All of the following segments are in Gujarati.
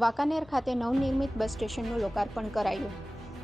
વાંકાનેર ખાતે નવનિર્મિત બસ સ્ટેશનનું લોકાર્પણ કરાયું.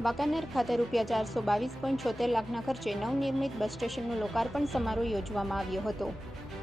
વાંકાનેર ખાતે રૂપિયા ચારસો બાવીસ પોઈન્ટ છોતેર લાખના ખર્ચે નવનિર્મિત બસ સ્ટેશનનું લોકાર્પણ સમારોહ યોજવામાં આવ્યો હતો.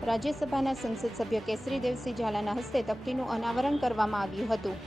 રાજ્યસભાના સંસદ સભ્ય કેસરી દેવસિંહ ઝાલાના હસ્તે તકતીનું અનાવરણ કરવામાં આવ્યું હતું.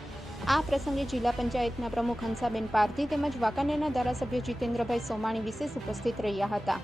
આ પ્રસંગે જિલ્લા પંચાયતના પ્રમુખ હંસાબેન પારધી તેમજ વાંકાનેરના ધારાસભ્ય જીતેન્દ્રભાઈ સોમાણી વિશેષ ઉપસ્થિત રહ્યા હતા.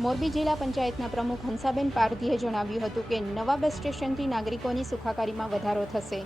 મોરબી જિલ્લા પંચાયતના પ્રમુખ હંસાબેન પારધીએ જણાવ્યું હતું કે નવા બસ સ્ટેશનથી નાગરિકોની સુખાકારીમાં વધારો થશે.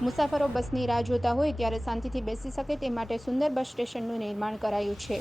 મુસાફરો બસની રાહ જોતા હોય ત્યારે શાંતિથી બેસી શકે તે માટે સુંદર બસ સ્ટેશનનું નિર્માણ કરાયું છે.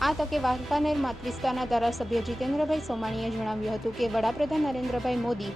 આ તકે વાંકાનેરમાં ત્રિસ્તાના ધારાસભ્ય જીતેન્દ્રભાઈ સોમાણીએ જણાવ્યું હતું કે વડાપ્રધાન નરેન્દ્રભાઈ મોદી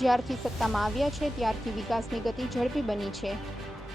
જ્યારથી સત્તામાં આવ્યા છે, ત્યારથી વિકાસની ગતિ ઝડપી બની છે.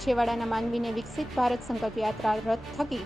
છેવાડાના માનવીને વિકસિત ભારત સંકલ્પ યાત્રા રથ થકી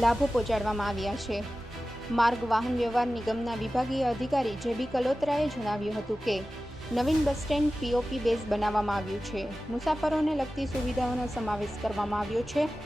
લાભો પહોંચાડવામાં આવ્યા છે. માર્ગ વાહન વ્યવહાર નિગમના વિભાગીય અધિકારી જેબી કલોત્રાએ જણાવ્યું હતું કે નવીન બસ સ્ટેન્ડ પીઓપી બેઝ બનાવવામાં આવ્યું છે. મુસાફરોને લગતી સુવિધાઓનો સમાવેશ કરવામાં આવ્યો છે.